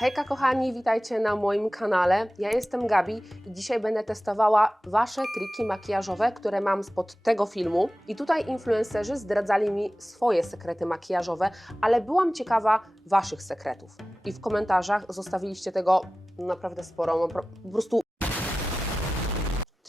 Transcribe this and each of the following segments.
Hejka kochani, witajcie na moim kanale. Ja jestem Gabi i dzisiaj będę testowała Wasze triki makijażowe, które mam spod tego filmu. I tutaj influencerzy zdradzali mi swoje sekrety makijażowe, ale byłam ciekawa Waszych sekretów. I w komentarzach zostawiliście tego naprawdę sporo, po prostu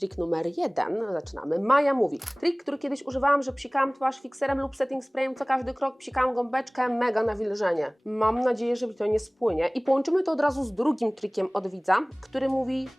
Trik numer jeden, zaczynamy. Maja mówi, trik, który kiedyś używałam, że psikałam twarz fixerem lub setting sprayem co każdy krok, psikałam gąbeczkę, mega nawilżenie. Mam nadzieję, że mi to nie spłynie. I połączymy to od razu z drugim trikiem od widza, który mówi,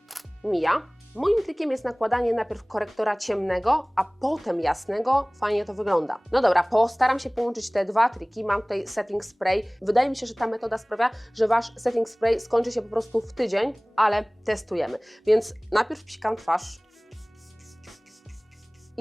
Mija, moim trikiem jest nakładanie najpierw korektora ciemnego, a potem jasnego. Fajnie to wygląda. No dobra, postaram się połączyć te dwa triki. Mam tutaj setting spray. Wydaje mi się, że ta metoda sprawia, że Wasz setting spray skończy się po prostu w tydzień, ale testujemy. Więc najpierw psikam twarz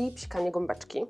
i psikanie gąbeczki.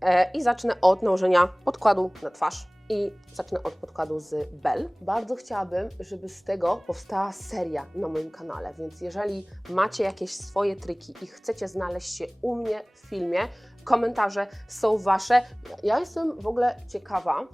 E, I zacznę od nałożenia podkładu na twarz. I zacznę od podkładu z Bell. Bardzo chciałabym, żeby z tego powstała seria na moim kanale, więc jeżeli macie jakieś swoje triki i chcecie znaleźć się u mnie w filmie, komentarze są Wasze. Ja jestem w ogóle ciekawa,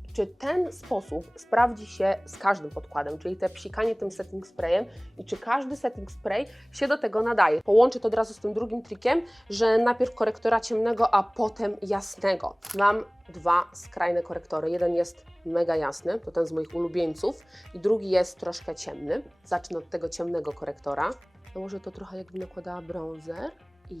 czy ten sposób sprawdzi się z każdym podkładem, czyli te psikanie tym setting sprayem i czy każdy setting spray się do tego nadaje. Połączę to od razu z tym drugim trikiem, że najpierw korektora ciemnego, a potem jasnego. Mam dwa skrajne korektory. Jeden jest mega jasny, to ten z moich ulubieńców i drugi jest troszkę ciemny. Zacznę od tego ciemnego korektora. Nałożę to trochę jakbym nakładała bronzer i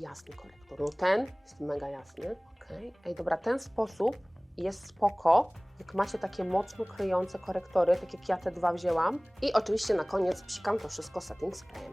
jasny korektor. No ten jest mega jasny. Okej, Ej, dobra, ten sposób jest spoko, jak macie takie mocno kryjące korektory, tak jak ja te dwa wzięłam. I oczywiście na koniec psikam to wszystko setting sprayem.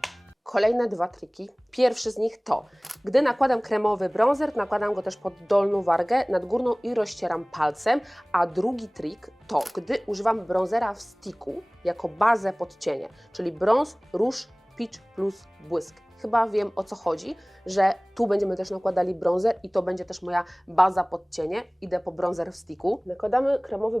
Kolejne dwa triki. Pierwszy z nich to, gdy nakładam kremowy bronzer, nakładam go też pod dolną wargę, nad górną i rozcieram palcem, a drugi trik to, gdy używam bronzera w sticku jako bazę pod cienie, czyli brąz, róż, peach plus błysk. Chyba wiem o co chodzi, że tu będziemy też nakładali bronzer i to będzie też moja baza pod cienie. Idę po bronzer w sticku. Nakładamy kremowy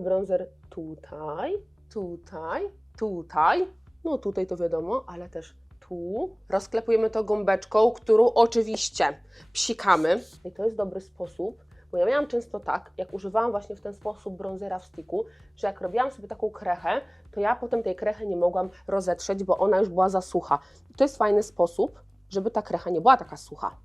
bronzer tutaj, tutaj, tutaj. No tutaj to wiadomo, ale też tu. Rozklepujemy to gąbeczką, którą oczywiście psikamy. I to jest dobry sposób, bo ja miałam często tak, jak używałam właśnie w ten sposób bronzera w sticku, że jak robiłam sobie taką krechę, to ja potem tej krechy nie mogłam rozetrzeć, bo ona już była za sucha. I to jest fajny sposób, żeby ta krecha nie była taka sucha.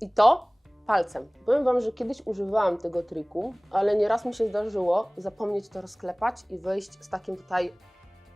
I to palcem. Powiem Wam, że kiedyś używałam tego triku, ale nieraz mi się zdarzyło zapomnieć to rozklepać i wyjść z takim tutaj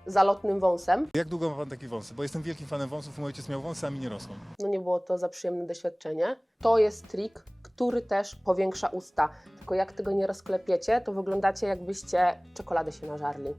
zalotnym wąsem. Jak długo ma Pan takie wąsy? Bo jestem wielkim fanem wąsów, mój ojciec miał wąsy, a mi nie rosną. No nie było to za przyjemne doświadczenie. To jest trik, który też powiększa usta. Tylko jak tego nie rozklepiecie, to wyglądacie jakbyście czekoladę się nażarli.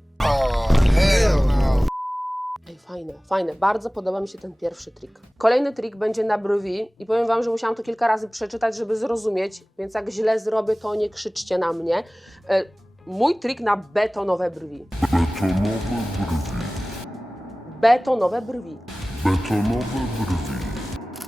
Ej, fajne, fajne. Bardzo podoba mi się ten pierwszy trik. Kolejny trik będzie na brwi i powiem Wam, że musiałam to kilka razy przeczytać, żeby zrozumieć, więc jak źle zrobię, to nie krzyczcie na mnie. E, mój trik na betonowe brwi. Betonowe brwi. Betonowe brwi.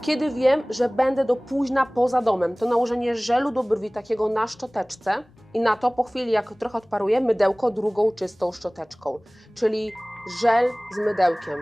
Kiedy wiem, że będę do późna poza domem, to nałożenie żelu do brwi takiego na szczoteczce i na to po chwili, jak trochę odparuje, mydełko drugą czystą szczoteczką. Czyli żel z mydełkiem.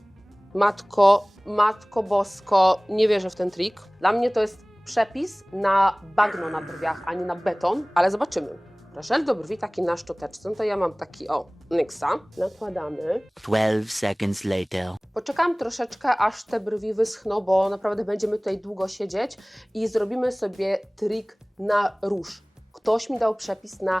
Matko, matko bosko, nie wierzę w ten trik. Dla mnie to jest przepis na bagno na brwiach, a nie na beton, ale zobaczymy. Żel do brwi taki na szczoteczce, no to ja mam taki, o, Nyxa. Nakładamy. 12 seconds later. Poczekam troszeczkę, aż te brwi wyschną, bo naprawdę będziemy tutaj długo siedzieć i zrobimy sobie trik na róż. Ktoś mi dał przepis na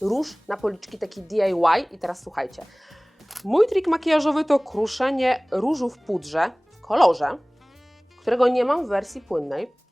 róż, na policzki taki DIY i teraz słuchajcie. Mój trik makijażowy to kruszenie różu w pudrze w kolorze, którego nie mam w wersji płynnej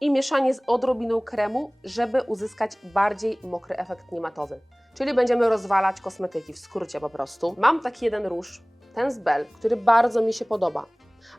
i mieszanie z odrobiną kremu, żeby uzyskać bardziej mokry efekt niematowy. Czyli będziemy rozwalać kosmetyki, w skrócie po prostu. Mam taki jeden róż, ten z Bell, który bardzo mi się podoba,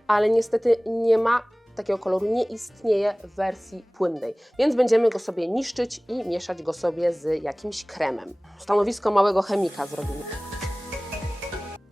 ale niestety nie ma takiego koloru, nie istnieje w wersji płynnej, więc będziemy go sobie niszczyć i mieszać go sobie z jakimś kremem. Stanowisko małego chemika zrobimy.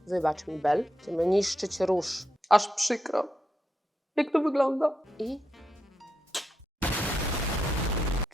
Wybacz mi, Bell, będziemy niszczyć róż. Aż przykro. Jak to wygląda? I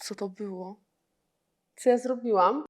co to było? Co ja zrobiłam?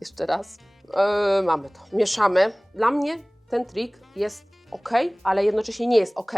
Jeszcze raz. Yy, mamy to. Mieszamy. Dla mnie ten trik jest ok, ale jednocześnie nie jest ok,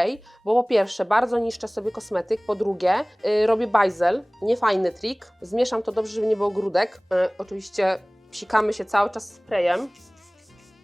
bo po pierwsze bardzo niszczę sobie kosmetyk, po drugie yy, robię bajzel, niefajny trik, zmieszam to dobrze, żeby nie było grudek. Yy, oczywiście psikamy się cały czas sprayem.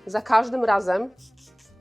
Za każdym razem,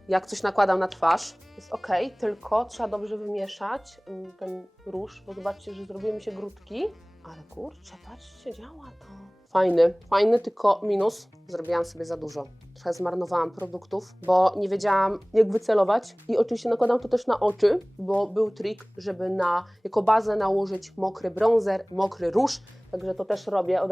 jak coś nakładam na twarz, jest ok, tylko trzeba dobrze wymieszać mm, ten róż, bo zobaczcie, że zrobiły mi się grudki. Ale kurczę, patrzcie, działa to. Fajny, fajny, tylko minus. Zrobiłam sobie za dużo. Trochę zmarnowałam produktów, bo nie wiedziałam jak wycelować. I oczywiście nakładam to też na oczy, bo był trik, żeby na, jako bazę nałożyć mokry bronzer, mokry róż. Także to też robię od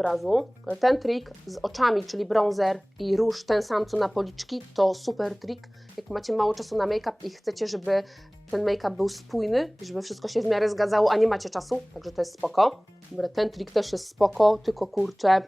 razu. Ten trik z oczami, czyli bronzer i róż, ten sam co na policzki, to super trik. Jak macie mało czasu na make-up i chcecie, żeby ten make-up był spójny, żeby wszystko się w miarę zgadzało, a nie macie czasu, także to jest spoko. Dobra, ten trik też jest spoko, tylko kurczę,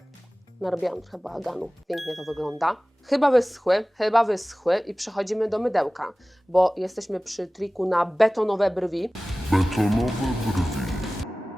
narobiłam trochę bałaganu. Pięknie to wygląda. Chyba wyschły, chyba wyschły i przechodzimy do mydełka, bo jesteśmy przy triku na betonowe brwi. Betonowe brwi.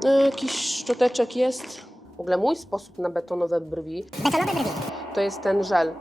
E, Jakiś szczoteczek jest. W ogóle mój sposób na betonowe brwi, to jest ten żel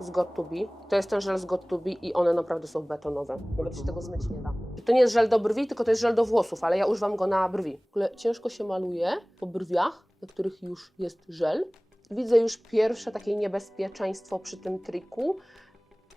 z Got2b. To jest ten żel z Got2b i one naprawdę są betonowe. Nawet się tego zmyć nie da. To nie jest żel do brwi, tylko to jest żel do włosów, ale ja używam go na brwi. W ogóle ciężko się maluje po brwiach, na których już jest żel. Widzę już pierwsze takie niebezpieczeństwo przy tym triku.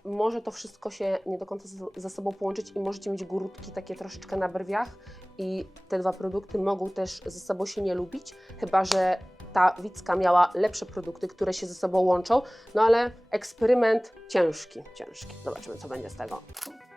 Może to wszystko się nie do końca ze- ze sobą połączyć i możecie mieć grudki takie troszeczkę na brwiach i te dwa produkty mogą też ze sobą się nie lubić, chyba że ta Wicka miała lepsze produkty, które się ze sobą łączą, no ale eksperyment ciężki, ciężki. Zobaczymy, co będzie z tego.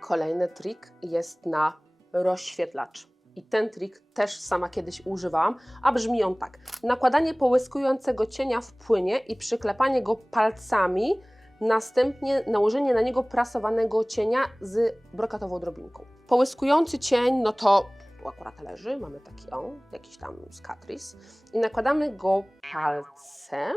Kolejny trik jest na rozświetlacz. I ten trik też sama kiedyś używałam, a brzmi on tak. Nakładanie połyskującego cienia w płynie i przyklepanie go palcami, następnie nałożenie na niego prasowanego cienia z brokatową drobinką. Połyskujący cień, no to akurat leży, mamy taki on, jakiś tam z Catrice i nakładamy go palcem.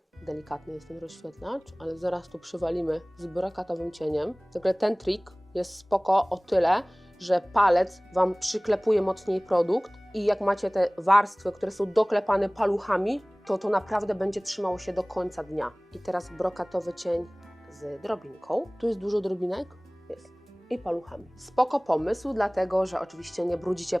Delikatny jest ten rozświetlacz, ale zaraz tu przywalimy z brokatowym cieniem. Także ten trik jest spoko o tyle, że palec Wam przyklepuje mocniej produkt i jak macie te warstwy, które są doklepane paluchami, to to naprawdę będzie trzymało się do końca dnia. I teraz brokatowy cień z drobinką. Tu jest dużo drobinek. Jest. I paluchami. Spoko pomysł, dlatego że oczywiście nie brudzicie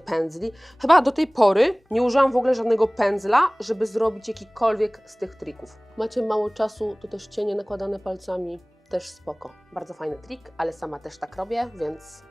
pędzli. Chyba do tej pory nie użyłam w ogóle żadnego pędzla, żeby zrobić jakikolwiek z tych trików. Macie mało czasu, to też cienie nakładane palcami. Też spoko. Bardzo fajny trik, ale sama też tak robię, więc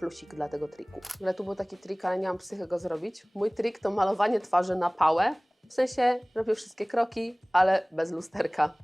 plusik dla tego triku. Ale tu był taki trik, ale nie mam psychy go zrobić. Mój trik to malowanie twarzy na pałę. W sensie robię wszystkie kroki, ale bez lusterka.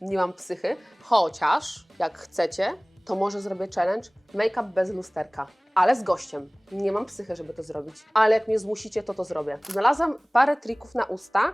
Nie mam psychy, chociaż jak chcecie, to może zrobię challenge make-up bez lusterka, ale z gościem. Nie mam psychy, żeby to zrobić, ale jak mnie zmusicie, to to zrobię. Znalazłam parę trików na usta,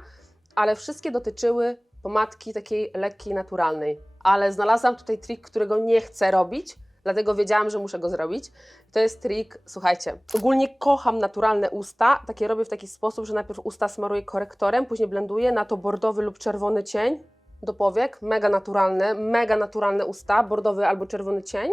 ale wszystkie dotyczyły pomadki takiej lekkiej, naturalnej. Ale znalazłam tutaj trik, którego nie chcę robić, dlatego wiedziałam, że muszę go zrobić. To jest trik, słuchajcie, ogólnie kocham naturalne usta. Takie robię w taki sposób, że najpierw usta smaruję korektorem, później blenduję na to bordowy lub czerwony cień do powiek. Mega naturalne, mega naturalne usta, bordowy albo czerwony cień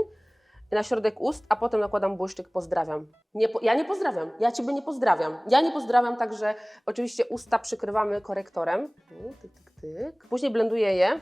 na środek ust, a potem nakładam błyszczyk pozdrawiam. Nie po, ja nie pozdrawiam, ja Ciebie nie pozdrawiam. Ja nie pozdrawiam, także oczywiście usta przykrywamy korektorem. Tyk, tyk, tyk. Później blenduję je,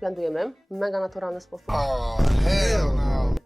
blendujemy. Mega naturalny sposób.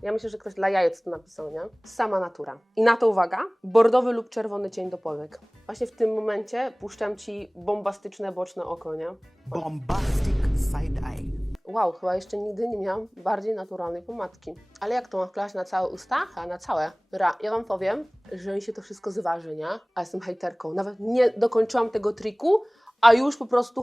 Ja myślę, że ktoś dla jajec to napisał, nie? Sama natura. I na to uwaga, bordowy lub czerwony cień do powiek. Właśnie w tym momencie puszczam Ci bombastyczne boczne oko, nie? bombastic side eye. Wow, chyba jeszcze nigdy nie miałam bardziej naturalnej pomadki. Ale jak to mam wklejać na całe usta? A na całe. Ra, ja Wam powiem, że mi się to wszystko zważy, nie? A jestem hejterką. Nawet nie dokończyłam tego triku, a już po prostu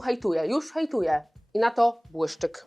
hejtuję. Już hejtuję. I na to błyszczyk.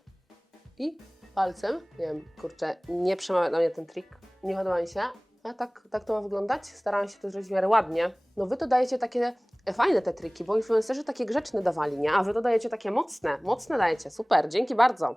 I palcem, nie wiem, kurczę, nie przemawia na mnie ten trik. Nie podoba mi się. A tak, tak to ma wyglądać? Starałam się to zrobić w miarę ładnie. No Wy to dajecie takie e, fajne te triki, bo influencerzy takie grzeczne dawali, nie? A Wy to dajecie takie mocne. Mocne dajecie. Super, dzięki bardzo.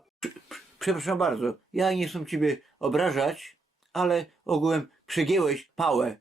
Przepraszam bardzo, ja nie chcę Ciebie obrażać, ale ogółem przegięłeś pałę,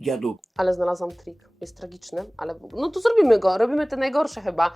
dziadu. ale znalazłam trik. Jest tragiczny, ale no to zrobimy go. Robimy te najgorsze chyba.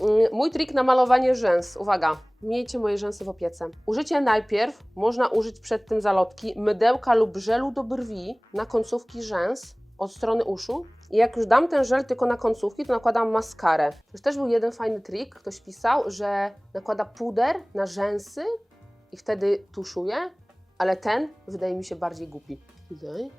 Mm, Mój trik na malowanie rzęs. Uwaga, miejcie moje rzęsy w opiece. Użycie najpierw, można użyć przed tym zalotki, mydełka lub żelu do brwi na końcówki rzęs od strony uszu. I jak już dam ten żel tylko na końcówki, to nakładam maskarę. To też był jeden fajny trik. Ktoś pisał, że nakłada puder na rzęsy i wtedy tuszuje, ale ten wydaje mi się bardziej głupi. Tutaj.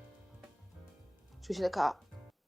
Czuję się taka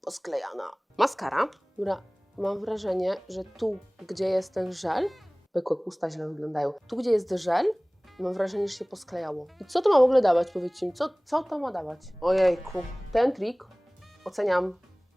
posklejana. Maskara, która mam wrażenie, że tu, gdzie jest ten żel, Pykłe pusta źle wyglądają. Tu, gdzie jest żel, mam wrażenie, że się posklejało. I co to ma w ogóle dawać, powiedzcie mi? Co, co to ma dawać? Ojejku, ten trik oceniam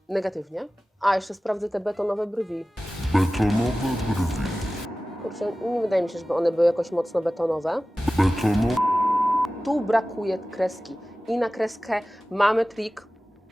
negatywnie. A, jeszcze sprawdzę te betonowe brwi. Betonowe brwi. Kurczę, nie wydaje mi się, żeby one były jakoś mocno betonowe. Betonowe Tu brakuje kreski. I na kreskę mamy trik.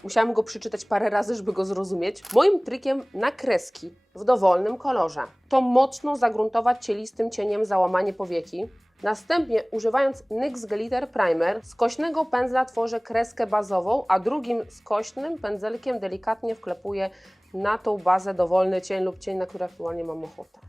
Musiałam go przeczytać parę razy, żeby go zrozumieć. Moim trikiem na kreski w dowolnym kolorze to mocno zagruntować cielistym cieniem załamanie powieki. Następnie używając NYX Glitter Primer, skośnego pędzla tworzę kreskę bazową, a drugim skośnym pędzelkiem delikatnie wklepuję na tą bazę dowolny cień lub cień, na który aktualnie mam ochotę.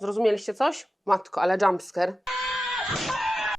Zrozumieliście coś? Matko, ale jumpscare.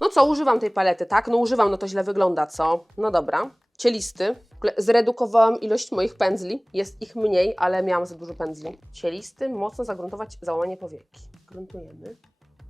No co, używam tej palety, tak? No używam, no to źle wygląda, co? No dobra. Cielisty. Zredukowałam ilość moich pędzli. Jest ich mniej, ale miałam za dużo pędzli. Cielisty, mocno zagruntować załamanie powieki. Gruntujemy.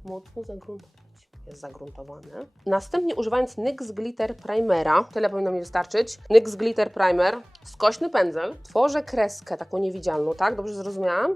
Mocno zagruntować. Jest zagruntowane. Następnie używając NYX Glitter Primera, tyle powinno mi wystarczyć. NYX Glitter Primer, skośny pędzel, tworzę kreskę taką niewidzialną, tak? Dobrze zrozumiałam?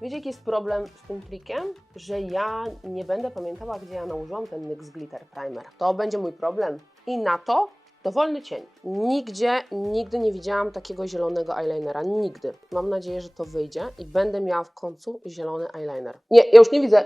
Wiecie, jaki jest problem z tym trikiem? Że ja nie będę pamiętała, gdzie ja nałożyłam ten NYX Glitter Primer. To będzie mój problem. I na to Dowolny cień. Nigdzie, nigdy nie widziałam takiego zielonego eyelinera. Nigdy. Mam nadzieję, że to wyjdzie i będę miała w końcu zielony eyeliner. Nie, ja już nie widzę.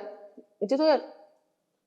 Gdzie to jest?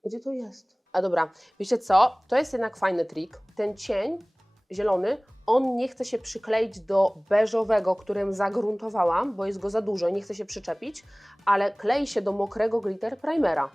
Gdzie to jest? A dobra, wiecie co? To jest jednak fajny trik. Ten cień zielony, on nie chce się przykleić do beżowego, którym zagruntowałam, bo jest go za dużo i nie chce się przyczepić, ale klei się do mokrego glitter primera.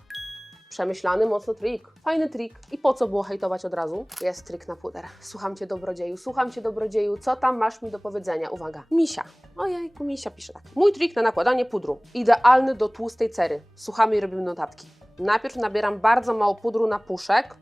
Przemyślany mocno trik. Fajny trik. I po co było hejtować od razu? Jest trik na puder. Słucham Cię, dobrodzieju. Słucham Cię, dobrodzieju. Co tam masz mi do powiedzenia? Uwaga. Misia. Ojejku, Misia pisze tak. Mój trik na nakładanie pudru. Idealny do tłustej cery. Słuchamy i robimy notatki. Najpierw nabieram bardzo mało pudru na puszek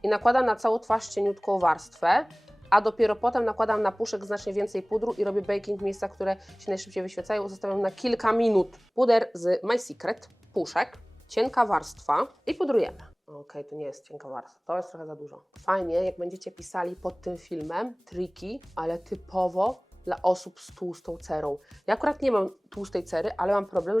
i nakładam na całą twarz cieniutką warstwę, a dopiero potem nakładam na puszek znacznie więcej pudru i robię baking w miejscach, które się najszybciej wyświecają. Zostawiam na kilka minut. Puder z My Secret, puszek, cienka warstwa i pudrujemy. Okej, to nie jest cienka warstwa, to jest trochę za dużo. Fajnie, jak będziecie pisali pod tym filmem triki, ale typowo dla osób z tłustą cerą. Ja akurat nie mam tłustej cery, ale mam problem,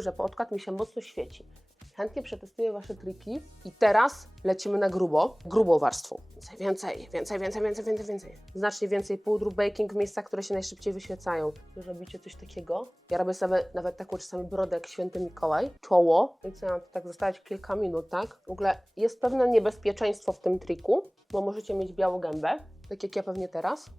że podkład mi się mocno świeci. Chętnie przetestuję Wasze triki i teraz lecimy na grubo, grubą warstwą. Więcej, więcej, więcej, więcej, więcej, więcej. Znacznie więcej pudru, baking w miejscach, które się najszybciej wyświecają. Wy robicie coś takiego? Ja robię sobie nawet taką czasami brodę jak święty Mikołaj, czoło, ja mam to tak zostawić kilka minut, tak? W ogóle jest pewne niebezpieczeństwo w tym triku, bo możecie mieć białą gębę, tak jak ja pewnie teraz,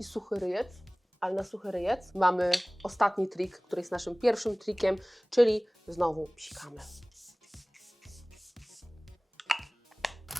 i suchy ryjec, ale na suchy ryjec mamy ostatni trik, który jest naszym pierwszym trikiem, czyli znowu psikamy.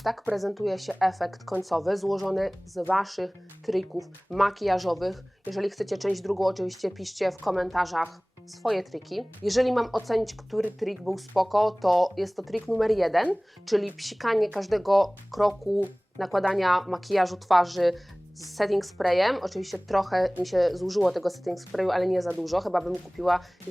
Tak prezentuje się efekt końcowy, złożony z Waszych trików makijażowych. Jeżeli chcecie część drugą, oczywiście piszcie w komentarzach swoje triki. Jeżeli mam ocenić, który trik był spoko, to jest to trik numer jeden, czyli psikanie każdego kroku nakładania makijażu twarzy z setting sprayem. Oczywiście trochę mi się zużyło tego setting sprayu, ale nie za dużo. Chyba bym kupiła i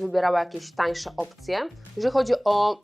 wybierała jakieś tańsze opcje. Jeżeli chodzi o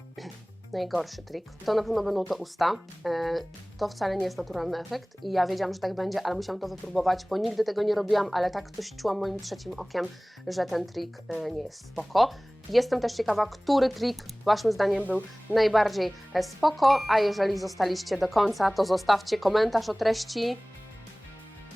najgorszy trik, to na pewno będą to usta. E, To wcale nie jest naturalny efekt i ja wiedziałam, że tak będzie, ale musiałam to wypróbować, bo nigdy tego nie robiłam, ale tak coś czułam moim trzecim okiem, że ten trik e, nie jest spoko. Jestem też ciekawa, który trik Waszym zdaniem był najbardziej e, spoko, a jeżeli zostaliście do końca, to zostawcie komentarz o treści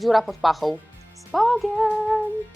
dziura pod pachą. Z Bogiem!